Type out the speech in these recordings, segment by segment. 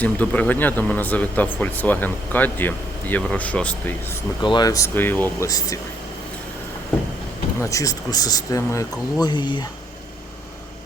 Всім доброго дня. До мене завітав Volkswagen Caddy Євро 6 з Миколаївської області. На чистку системи екології.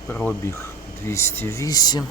Пробіг 208.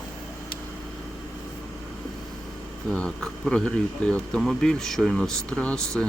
Так, прогрітий автомобіль, щойно з траси,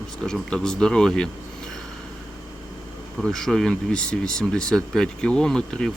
ну, скажімо так, з дороги. Пройшов він 285 кілометрів.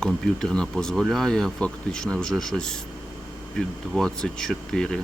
Комп'ютерна дозволяє, фактично вже щось 24.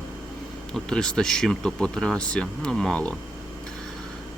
Ну, 300 з чим-то по трасі, ну мало.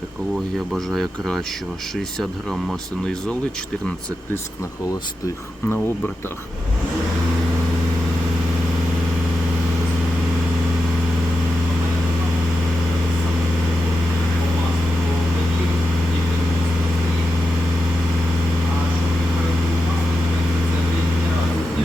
Екологія бажає кращого. 60 грам масляної золи, 14 тиск на холостих на обертах.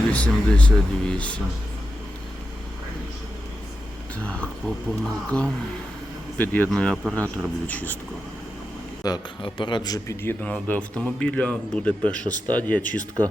Вісімдесят вісім. Так, по помилкам. Під'єдную роблю чистку. Так, апарат вже під'єднано до автомобіля. Буде перша стадія, чистка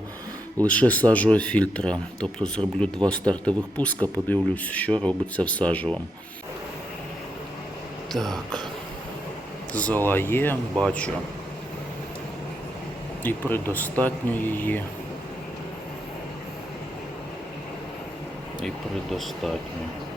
лише сажового фільтра. Тобто зроблю два стартових пуска, подивлюсь, що робиться в сажевому. Так, зола є, бачу. І предостатньо її. І предостатньо.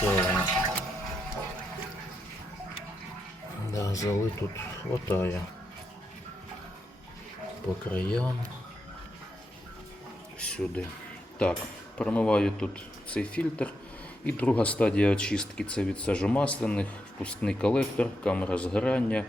Все. Да, золи тут хватає. По краям. Всюди. Так, промиваю тут цей фільтр. І друга стадія очистки це від сажомасляних, впускний колектор, камера згорання,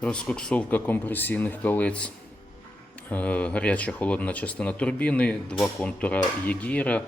розкоксовка компресійних колець, е, гаряча холодна частина турбіни, два контура Єгіра.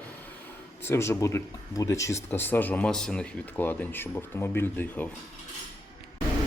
Це вже будуть, буде чистка сажомасляних відкладень, щоб автомобіль дихав.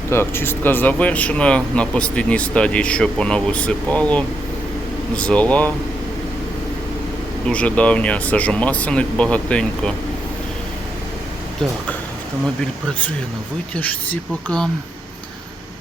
Так, чистка завершена. На останній стадії що понависипало. Зола дуже давня, сажомасляних багатенько. Так, автомобіль працює на витяжці поки.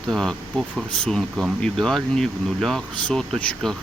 Так, по форсункам ідеальні, в нулях, в соточках.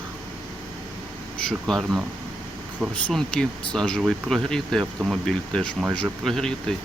Шикарно. Форсунки, сажевий прогрітий, автомобіль теж майже прогрітий.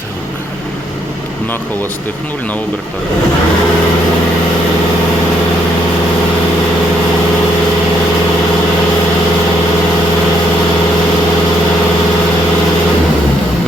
Так. На холостих нуль, на обертах.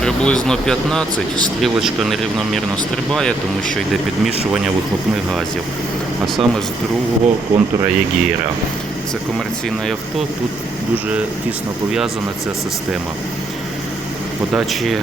Приблизно 15, стрілочка нерівномірно стрибає, тому що йде підмішування вихлопних газів, а саме з другого контура Єгіра. Це комерційне авто, тут дуже тісно пов'язана ця система подачі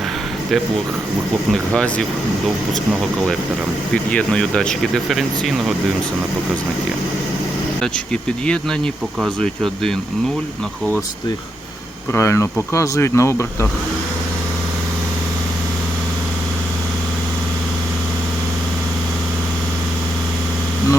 теплих вихлопних газів до впускного колектора. Під'єдную датчики диференційного, дивимося на показники. Датчики під'єднані, показують 1, 0 на холостих. Правильно показують на обертах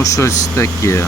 Щось таке.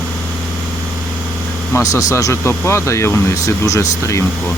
Маса сажі то падає вниз і дуже стрімко.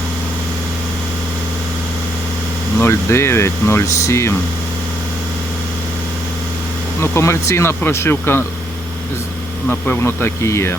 0,9, 0,7. Ну, комерційна прошивка, напевно, так і є.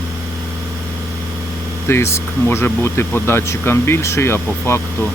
Тиск може бути по датчикам більший, а по факту.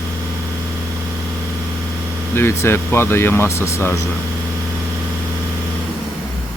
Дивіться, як падає маса сажі.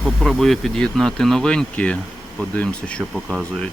Попробую під'єднати новенькі, подивимося, що показують.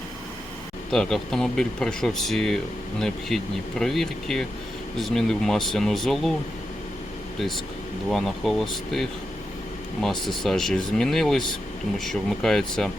Так, автомобіль пройшов всі необхідні провірки, змінив масляну золу, тиск 2 на холостих, маси сажі змінились, тому що вмикається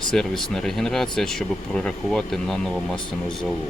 сервісна регенерація, щоб прорахувати наново масляну золу.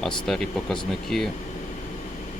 А старі показники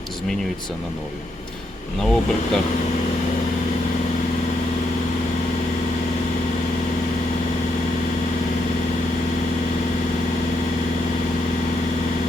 змінюються на нові. На обертах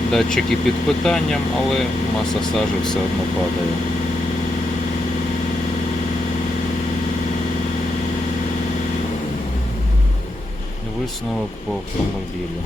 Датчики під питанням, але маса сажі все одно падає. Висновок по автомобілю.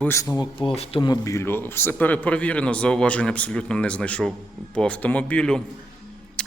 Висновок по автомобілю. Все перепровірено, зауважень абсолютно не знайшов по автомобілю.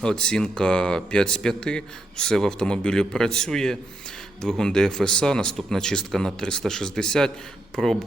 Оцінка 5 з 5. Все в автомобілі працює. Двигун ДФСА, наступна чистка на 360.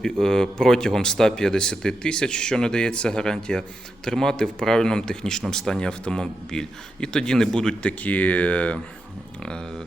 Е, Протягом 150 тисяч, що надається гарантія, тримати в правильному технічному стані автомобіль. І тоді не будуть такі е, е,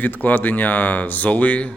відкладення, золи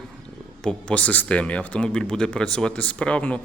по, по системі. Автомобіль буде працювати справно,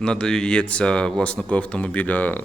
надається власнику автомобіля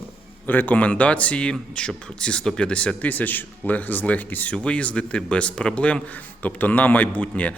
рекомендації, щоб ці 150 тисяч з легкістю виїздити без проблем. Тобто на майбутнє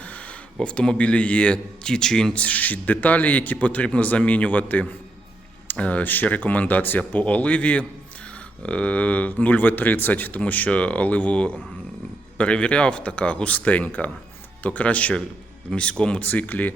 в автомобілі є ті чи інші деталі, які потрібно замінювати. Е, Ще рекомендація по оливі е, 0В30, тому що оливу перевіряв, така густенька, то краще в міському циклі,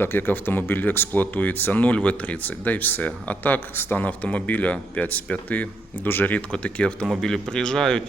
так як автомобіль експлуатується, 0В30, да і все. А так, стан автомобіля 5 з 5. Дуже рідко такі автомобілі приїжджають.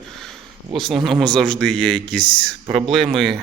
В основному завжди є якісь проблеми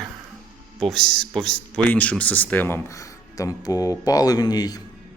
по, по, по іншим системам. Там по паливній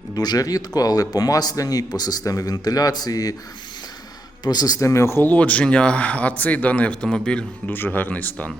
дуже рідко, але по масляній, по системі вентиляції, по системі охолодження. А цей даний автомобіль дуже гарний стан.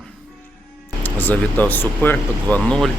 Завітав Суперб 2.0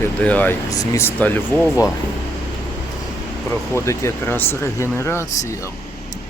TDI з міста Львова. Проходить якраз регенерація.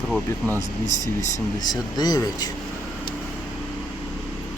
Пробіг у нас 289.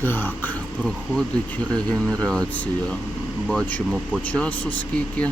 Так, проходить регенерація. Бачимо по часу скільки.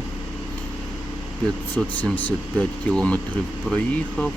575 кілометрів проїхав.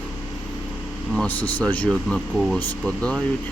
Маси сажі однаково спадають.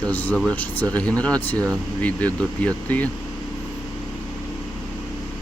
Зараз завершиться регенерація, війде до 5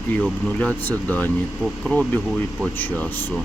і обнуляться дані по пробігу і по часу.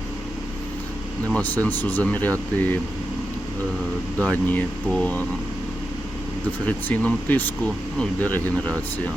Нема сенсу заміряти е, дані по диференційному тиску, ну йде регенерація.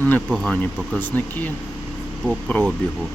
Непогані показники по пробігу.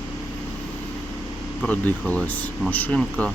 Продихалась машинка.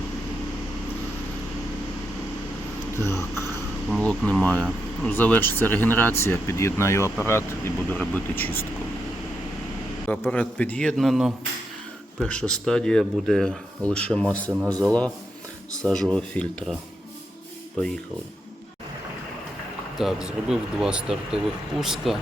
Так, помилок немає. Ну, Завершиться регенерація, під'єднаю апарат і буду робити чистку. Апарат під'єднано. Перша стадія буде лише масляна зола сажового фільтра. Поїхали. Так, зробив два стартових пуска.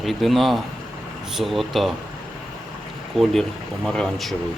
Рідина золота, колір помаранчевий.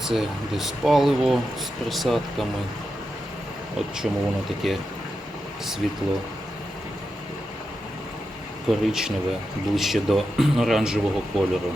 Це десь паливо з присадками. От чому воно таке світло коричневе, ближче до оранжевого кольору.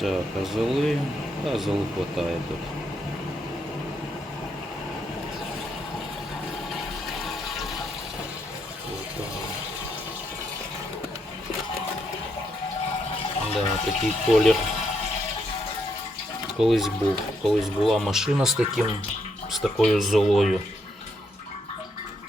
Так, а золи, а хватає тут. Да, такий колір. Колись був, колись була машина з таким, з такою золою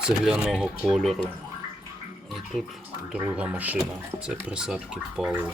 цегляного кольору. І тут друга машина. Це присадки палива.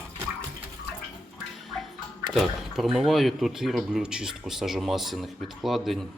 Так, промиваю тут і роблю чистку сажомасляних відкладень.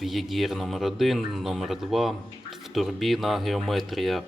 В ЄГР номер 1 номер 2 в турбіна, геометрія,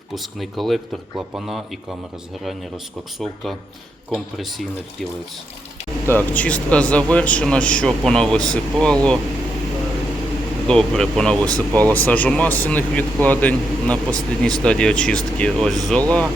впускний колектор, клапана і камера згорання, розкоксовка компресійних кілець. Так, чистка завершена, що понависипало. Добре понависипало сажомасляних відкладень на останній стадії очистки. Ось зола.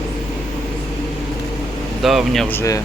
Давня вже.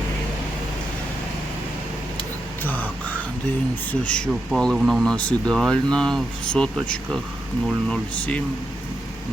Так, дивимося, що паливна у нас ідеальна в соточках 0,07,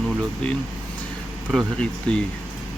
0,1. Прогрітий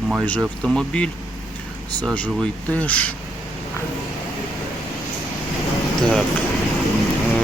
майже автомобіль. Сажевий теж. Так.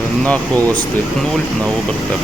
е, На холостих 0, на обертах.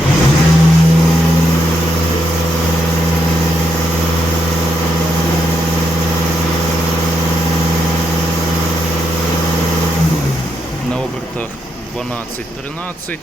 На обертах 12-13.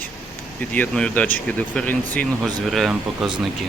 Під'єдную датчики диференційного, звіряємо показники.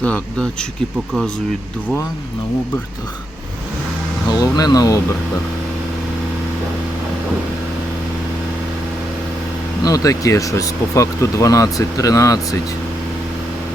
Так, датчики показують два на обертах. Головне на обертах. Ну таке щось, по факту 12-13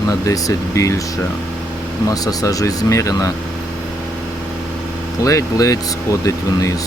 на 10 більше. Маса сажі змірена. Ледь-ледь сходить вниз.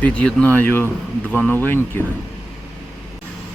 Під'єднаю два новеньких.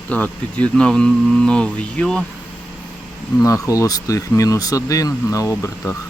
Так, під'єднав нов'йо на холостих мінус один на обертах.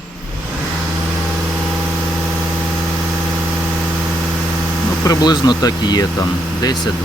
Ну, приблизно так і є там 10-12.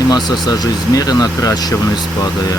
І маса сажі змірена, краще вниз падає.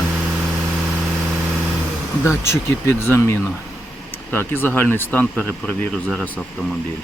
Датчики під заміну. Так, і загальний стан перепровірю зараз автомобіль.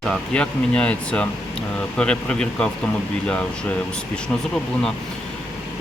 Так, як міняється е, перепровірка автомобіля вже успішно зроблена.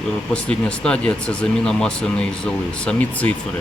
Е, Послідня стадія це заміна масляної золи. Самі цифри.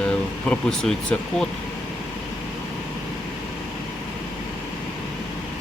Е, Прописується код.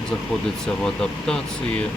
Заходиться в адаптації.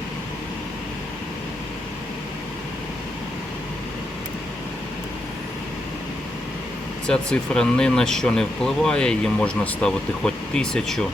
Ця цифра ні на що не впливає, її можна ставити хоч тисячу.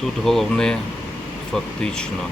Тут головне фактично.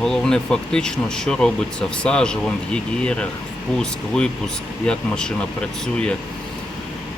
Головне фактично, що робиться в сажевом, в єгерах, впуск, випуск, як машина працює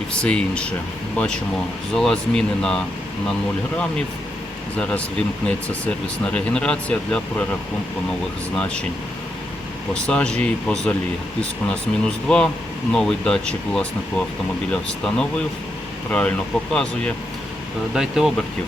і все інше. Бачимо, зола змінена на 0 грамів. Зараз вімкнеться сервісна регенерація для прорахунку нових значень по сажі і по золі. Тиск у нас мінус 2. Новий датчик власнику автомобіля встановив. Правильно показує. Е, Дайте обертів.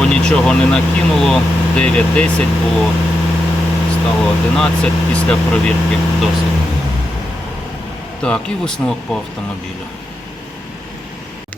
Особо нічого не накинуло. 9-10 було. Стало 11 після провірки досить. Так, і висновок по автомобілю.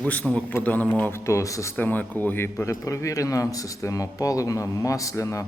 Висновок по даному авто. Система екології перепровірена, система паливна, масляна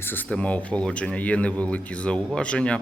система охолодження. Є невеликі зауваження.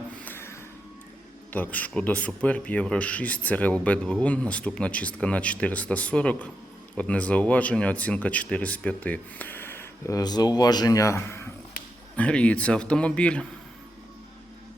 Так, шкода Суперб, Євро 6, ЦРЛБ двигун. Наступна чистка на 440. Одне зауваження, оцінка 4 з 5. Е, Зауваження гріється автомобіль.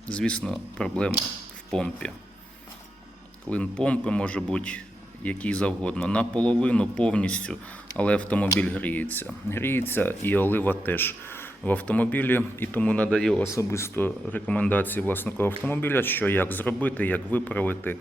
Звісно, проблема в помпі. Клин помпи може бути який завгодно. Наполовину повністю, але автомобіль гріється. Гріється і олива теж в автомобілі, і тому надаю особисто рекомендації власнику автомобіля, що як зробити, як виправити.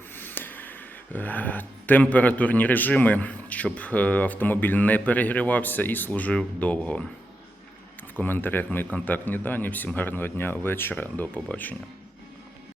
Е, Температурні режими, щоб е, автомобіль не перегрівався і служив довго. В коментарях мої контактні дані. Всім гарного дня, вечора, до побачення.